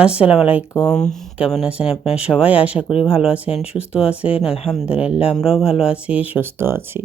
আসসালামু আলাইকুম কেমন আছেন আপনারা সবাই? আশা করি ভালো আছেন, সুস্থ আছেন, আলহামদুলিল্লাহ আমরাও ভালো আছি, সুস্থ আছি।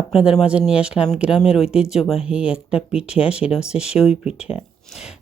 আপনাদের মাঝে নিয়ে আসলাম গ্রামের ঐতিহ্যবাহী একটা পিঠে, সেটা হচ্ছে সেউই পিঠে।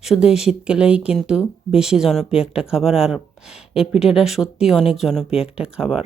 শুধু এই শীতকালেই কিন্তু বেশি জনপ্রিয় একটা খাবার, আর এই পিঠেটা সত্যি অনেক জনপ্রিয় একটা খাবার।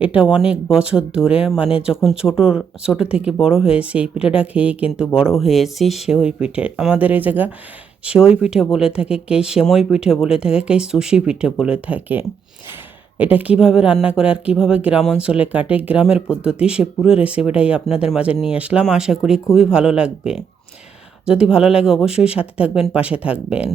এটা অনেক বছর ধরে মানে যখন ছোট ছোট থেকে বড় হয়েছে, এই পিঠাটা খেয়ে কিন্তু বড় হয়েছি সেওই পিঠে। আমাদের এই জায়গা সেওই পিঠে বলে থাকে, কে সেমই পিঠে বলে থাকে, কে সুশি পিঠে বলে থাকে। এটা কীভাবে রান্না করে আর কীভাবে গ্রাম অঞ্চলে কাটে, গ্রামের পদ্ধতি, সে পুরো রেসিপিটাই আপনাদের মাঝে নিয়ে আসলাম। আশা করি খুবই ভালো লাগবে। যদি ভালো লাগে অবশ্যই সাথে থাকবেন, পাশে থাকবেন।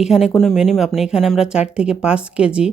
এখানে কোনো মেনু আপনি এখানে আমরা চার থেকে পাঁচ কেজি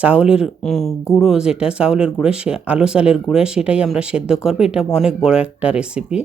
চাউলের গুঁড়ো যেটা, চাউলের গুঁড়ো, সে আলো চালের গুঁড়ো, সেটাই আমরা সেদ্ধ করব। এটা অনেক বড় একটা রেসিপি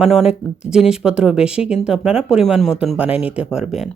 মানে অনেক জিনিসপত্র বেশি, কিন্তু আপনারা পরিমাণ মতন বানাই নিতে পারবেন।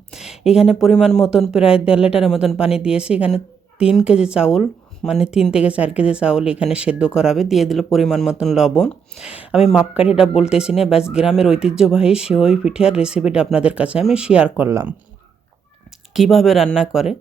এখানে পরিমাণ মতন প্রায় দেড় লিটারের মতন পানি দিয়েছি। এখানে তিন কেজি চাউল মানে তিন থেকে চার কেজি চাউল এখানে সেদ্ধ করাবে দিয়ে দিল পরিমাণ মতন লবণ। আমি মাপকাঠিটা বলতেছি না, ব্যাস গ্রামের ঐতিহ্যবাহী সেওই পিঠের রেসিপিটা আপনাদের কাছে আমি শেয়ার করলাম। কীভাবে রান্না করে,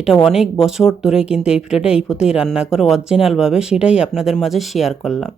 এটা অনেক বছর ধরে কিন্তু এই পিঠাটা এই পথেই রান্না করে অরিজিনালভাবে সেটাই আপনাদের মাঝে শেয়ার করলাম।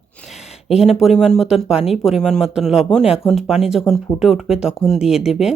এখানে পরিমাণ মতন পানি, পরিমাণ মতন লবণ, এখন পানি যখন ফুটে উঠবে তখন দিয়ে দেবে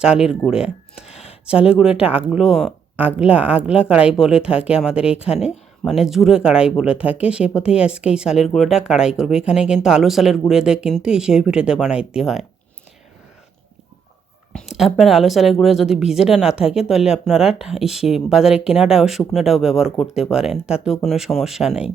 চালের গুঁড়ে। চালের গুঁড়োটা আগলো, আগলা আগলা কড়াই বলে থাকে আমাদের এখানে মানে ঝুড়ে কড়াই বলে থাকে, সে পথেই আজকে এই চালের গুঁড়োটা কড়াই করবে। এখানে কিন্তু আলু চালের গুঁড়ে দিয়ে কিন্তু এই সেই পিঠেতে বানাইতে হয়। আপনার আলো চালের গুঁড়ো যদি ভিজেটা না থাকে, তাহলে আপনারা ইসে, বাজারে কেনাটাও, শুকনোটাও ব্যবহার করতে পারেন, তাতেও কোনো সমস্যা নেই।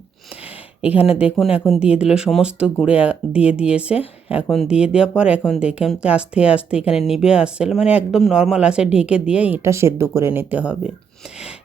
এখানে দেখুন, এখন দিয়ে দিল সমস্ত গুঁড়ে দিয়ে দিয়েছে। এখন দিয়ে দেওয়ার পর, এখন দেখুন আস্তে আস্তে এখানে নিবে আসছে মানে একদম নর্মাল আছে, ঢেকে দিয়ে এটা সেদ্ধ করে নিতে হবে।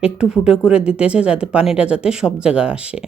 একটু ফুটে করে দিতেছে যাতে পানিটা যাতে সব জায়গায় আসে,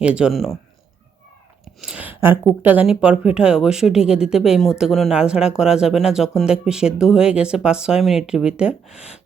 এজন্য। আর কুকটা জানি পারফেক্ট হয়, অবশ্যই ঢেকে দিতে হবে। এই মুহূর্তে কোনো নাড়াছাড়া করা যাবে না। যখন দেখবে সেদ্ধ হয়ে গেছে পাঁচ ছয় মিনিটের ভিতর,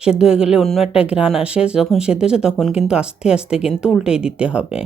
সেদ্ধ হয়ে গেলে অন্য একটা ঘ্রাণ আসে। যখন সেদ্ধ হয়েছে তখন কিন্তু আস্তে আস্তে কিন্তু উল্টেই দিতে হবে।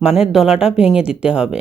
মানে দলাটা ভেঙে দিতে হবে।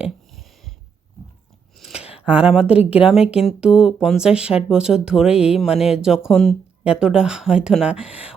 আর আমাদের গ্রামে কিন্তু পঞ্চাশ ষাট বছর ধরেই মানে যখন এতটা হয়তো না।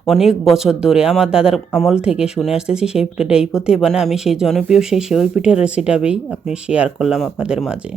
অনেক বছর ধরে আমার দাদার আমল থেকে শুনে আসতেছি, সেই পিঠাটা এই পথে মানে আমি সেই জনপ্রিয় সেই সেই পিঠের রেসিপিটাই আপনি শেয়ার করলাম আপনাদের মাঝে।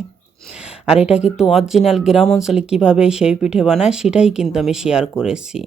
আর এটা কিন্তু অরিজিনাল গ্রাম অঞ্চলে কীভাবে সেই পিঠে বানায়, সেটাই কিন্তু আমি শেয়ার করেছি।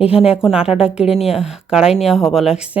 এখানে এখন আটাটা কেড়ে নিয়ে, কাড়াই নেওয়া হওয়া লাগছে।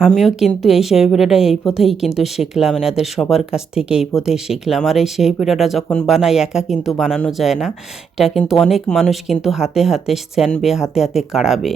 আমিও কিন্তু এই সেবই পিঠাটা এই পথেই কিন্তু শিখলাম এনাদের সবার কাছ থেকে এই পথেই শিখলাম। আর এই সেই পিঠাটা যখন বানাই, একা কিন্তু বানানো যায় না। এটা কিন্তু অনেক মানুষ কিন্তু হাতে হাতে স্যানবে হাতে হাতে কাড়াবে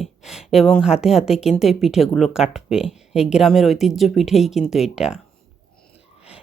এবং হাতে হাতে কিন্তু এই পিঠেগুলো কাটবে। এই গ্রামের ঐতিহ্য পিঠেই কিন্তু এটা।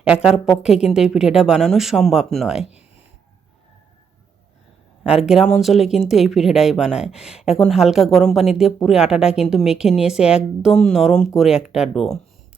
একার পক্ষে কিন্তু এই পিঠেটা বানানো সম্ভব নয়। আর গ্রাম অঞ্চলে কিন্তু এই পিঠেটাই বানায়। এখন হালকা গরম পানি দিয়ে পুরো আটাটা কিন্তু মেখে নিয়েছে একদম নরম করে একটা ডো।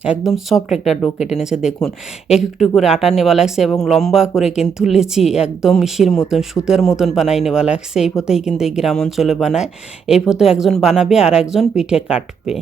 একদম সফট একটা ডো কেটে নিয়েছে, দেখুন। এক একটু করে আটা নেওয়া লাগছে এবং লম্বা করে কিন্তু লেচি একদম ইসির মতন, সুতের মতন বানাই নেওয়া লাগছে। এই পথেই কিন্তু এই গ্রাম অঞ্চলে বানায়। এই পথে একজন বানাবে আর একজন পিঠে কাটবে।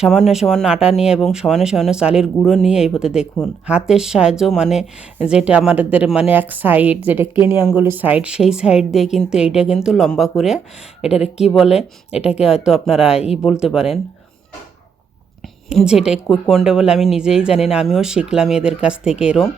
সামান্য সামান্য আটা নিয়ে এবং সামান্য সামান্য চালের গুঁড়ো নিয়ে এই পথে দেখুন। হাতের সাহায্য মানে যেটা আমাদের মানে এক সাইড যেটা কেনি আঙ্গুলির সাইড সেই সাইড দিয়ে কিন্তু এইটা কিন্তু লম্বা করে এটার কি বলে? এটাকে হয়তো আপনারা ই বলতে পারেন। যেটা কোনটা বলে আমি নিজেই জানি না, আমিও শিখলাম এদের কাছ থেকে এরম।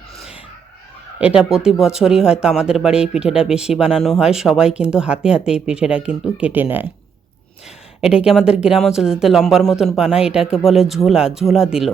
এটা প্রতি বছরই হয়তো আমাদের বাড়ি এই পিঠেটা বেশি বানানো হয়, সবাই কিন্তু হাতে হাতে এই পিঠেটা কিন্তু কেটে নেয়। এটাকে আমাদের গ্রাম অঞ্চলে যাতে লম্বার মতন বানায়, এটাকে বলে ঝোলা ঝোলা দিল।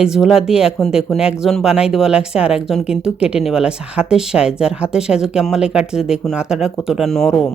এই ঝোলা দিয়ে এখন দেখুন, একজন বানাই দেওয়া লাগছে আর একজন কিন্তু কেটে নেওয়া লাগছে। হাতের সাইজ, আর হাতের সাইজও কেমালে কাটছে দেখুন, আতাটা কতটা নরম।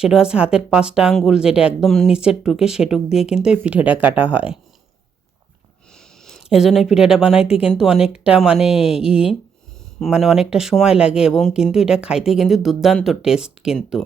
সেটা হচ্ছে হাতের পাঁচটা আঙ্গুল যেটা একদম নিচের টুকে, সেটুক দিয়ে কিন্তু এই পিঠেটা কাটা হয়। এই জন্য এই পিঠেটা বানাইতে কিন্তু অনেকটা মানে ই মানে অনেকটা সময় লাগে, এবং কিন্তু এটা খাইতে কিন্তু দুর্দান্ত টেস্ট কিন্তু।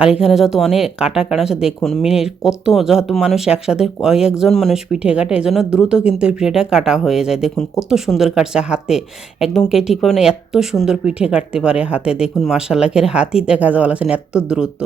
আর এখানে যত অনেক কাটা কাটা আছে, দেখুন, মিনিট কত যত মানুষ একসাথে কয়েকজন মানুষ পিঠে কাটে এই জন্য দ্রুত কিন্তু এই পিঠেটা কাটা হয়ে যায়। দেখুন, কত সুন্দর কাটছে হাতে। একদম কে ঠিক পাবে না, এত সুন্দর পিঠে কাটতে পারে হাতে। দেখুন মার্শাল্লাখের হাতই দেখা যাওয়া আছেন এত দ্রুত।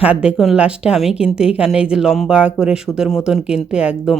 আর দেখুন লাস্টে আমি কিন্তু এখানে এই যে লম্বা করে সুদের মতন কিন্তু একদম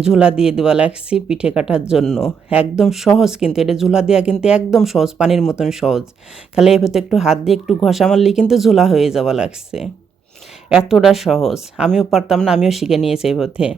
ঝুলা দিয়ে দেওয়া লাগছি পিঠে কাটার জন্য। একদম সহজ কিন্তু, এটা ঝুলা দেওয়া কিন্তু একদম সহজ, পানির মতন সহজ। খালি এভাবে একটু হাত দিয়ে একটু ঘষা মারলেই কিন্তু ঝুলা হয়ে যাওয়া লাগছে। এতটা সহজ, আমিও পারতাম না, আমিও শিখে নিয়েছি এই পথে।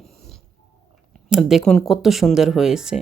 দেখুন কত সুন্দর হয়েছে।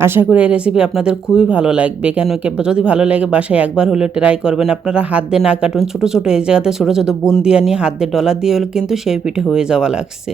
আশা করি এই রেসিপি আপনাদের খুবই ভালো লাগবে। কেন যদি ভালো লাগে, বাসায় একবার হলে ট্রাই করবেন। আপনারা হাত দিয়ে না কাটুন, ছোটো ছোটো এই জায়গাতে ছোটো ছোটো বুন্দিয়া নিয়ে হাত দিয়ে ডলা দিয়ে কিন্তু সেই পিঠে হয়ে যাওয়া লাগছে।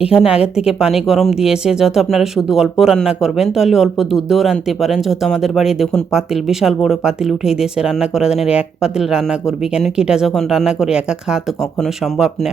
এখানে আগের থেকে পানি গরম দিয়েছে, যত আপনারা শুধু অল্প রান্না করবেন, তাহলে অল্প দুধও রানতে পারেন। যত আমাদের বাড়ি দেখুন, পাতিল, বিশাল বড় পাতিল উঠেই দিয়েছে রান্না করা। জানের এক পাতিল রান্না করবি কেন কি? এটা যখন রান্না করে একা খাওয়া তো কখনো সম্ভব না।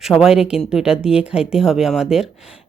সবাইরে কিন্তু এটা দিয়ে খাইতে হবে আমাদের।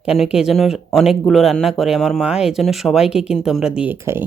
কেন কি? এই জন্য অনেকগুলো রান্না করে আমার মা, এই জন্য সবাইকে কিন্তু আমরা দিয়ে খাই।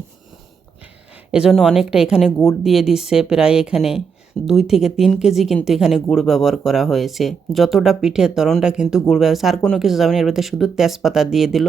এজন্য অনেকটা এখানে গুড় দিয়ে দিচ্ছে প্রায় এখানে। দুই থেকে তিন কেজি কিন্তু এখানে গুড় ব্যবহার করা হয়েছে। যতটা পিঠের তরণটা কিন্তু গুড় ব্যবহার আর কোনো কিছু যাবে না, এর শুধু তেজপাতা দিয়ে দিল।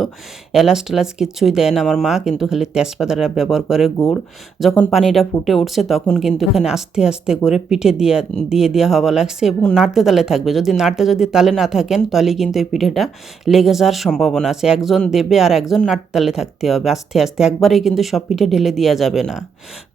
এলাচ টেলাচ কিচ্ছুই দেয় না আমার মা, কিন্তু খালি তেজপাতাটা ব্যবহার করে গুড়। যখন পানিটা ফুটে উঠছে তখন কিন্তু এখানে আস্তে আস্তে করে পিঠে দিয়ে দিয়ে দেওয়া হওয়া লাগছে এবং নাড়তে তালে থাকবে। যদি নাড়তে যদি তালে না থাকেন তাহলে কিন্তু এই পিঠেটা লেগে যাওয়ার সম্ভাবনা আছে। একজন দেবে আর একজন নাড়তে তালে থাকতে হবে আস্তে আস্তে। একবারেই কিন্তু সব পিঠে ঢেলে দেওয়া যাবে না।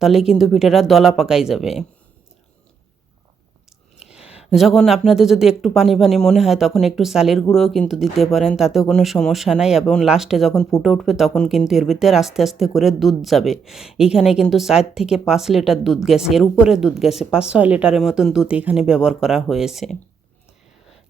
তাহলে কিন্তু পিঠেটা দলা পাকাই যাবে। যখন আপনাদের যদি একটু পানি পানি মনে হয়, তখন একটু চালের গুঁড়োও কিন্তু দিতে পারেন, তাতেও কোনো সমস্যা নাই। এবং লাস্টে যখন ফুটে উঠবে, তখন কিন্তু এর ভিতরে আস্তে আস্তে করে দুধ যাবে। এইখানে কিন্তু চার থেকে পাঁচ লিটার দুধ গেছে, এর উপরে দুধ গেছে, পাঁচ ছয় লিটারের মতন দুধ এখানে ব্যবহার করা হয়েছে।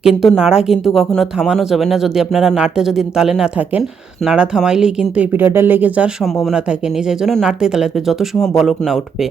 কিন্তু নাড়া কিন্তু কখনো থামানো যাবে না। যদি আপনারা নাড়তে যদি তালে না থাকেন, নাড়া থামাইলেই কিন্তু এই পিঠাটা লেগে যাওয়ার সম্ভাবনা থাকে নিজের জন্য। নাড়তেই তালে যত সময় বলক না উঠবে।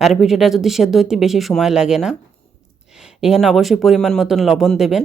আর পিঠাটা যদি সেদ্ধ হইতে বেশি সময় লাগে না এখানে অবশ্যই পরিমাণ মতন লবণ দেবেন।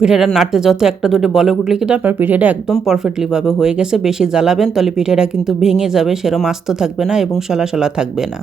পিঠেটা নাড়তে যত একটা দুটো বলে উঠলে কিন্তু আপনার পিঠেটা একদম পারফেক্টলিভাবে হয়ে গেছে। বেশি জ্বালাবেন, তাহলে পিঠেটা কিন্তু ভেঙে যাবে সেরকম আস্ত থাকবে না এবং সলা সলা থাকবে না।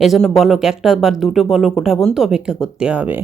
এই জন্য বলক, একটা বা দুটো বলক ওঠা পর্যন্ত অপেক্ষা করতে হবে।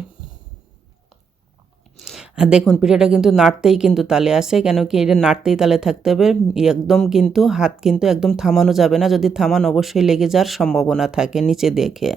আর দেখুন, পিঠেটা কিন্তু নাড়তেই কিন্তু তালে আসে কেন কি এটা নাড়তেই তালে থাকতে হবে। একদম কিন্তু, হাত কিন্তু একদম থামানো যাবে না। যদি থামান, অবশ্যই লেগে যাওয়ার সম্ভাবনা থাকে নিচে দেখে।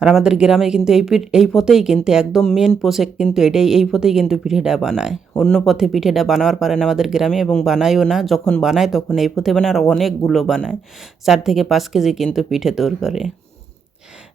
আর আমাদের গ্রামে কিন্তু এই পিঠ, এই পথেই কিন্তু একদম মেন পোশাক কিন্তু এটাই, এই পথেই কিন্তু পিঠেটা বানায়। অন্য পথে পিঠেটা বানাবার পারে না আমাদের গ্রামে এবং বানায়ও না। যখন বানায় তখন এই পথে বানায় আর অনেকগুলো বানায়। চার থেকে পাঁচ কেজি কিন্তু পিঠে তৈরি করে।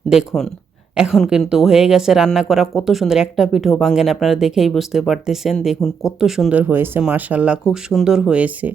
দেখুন এখন কিন্তু হয়ে গেছে রান্না করা, কত সুন্দর একটা পিঠেও ভাঙেন আপনারা দেখেই বুঝতে পারতেছেন। দেখুন কত সুন্দর হয়েছে মার্শাল্লাহ খুব সুন্দর হয়েছে।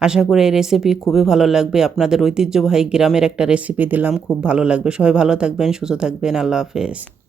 আশা করি এই রেসিপি খুবই ভালো লাগবে। আপনাদের ঐতিহ্যবাহী গ্রামের একটা রেসিপি দিলাম, খুব ভালো লাগবে। সবাই ভালো থাকবেন, সুস্থ থাকবেন। আল্লাহ হাফেজ।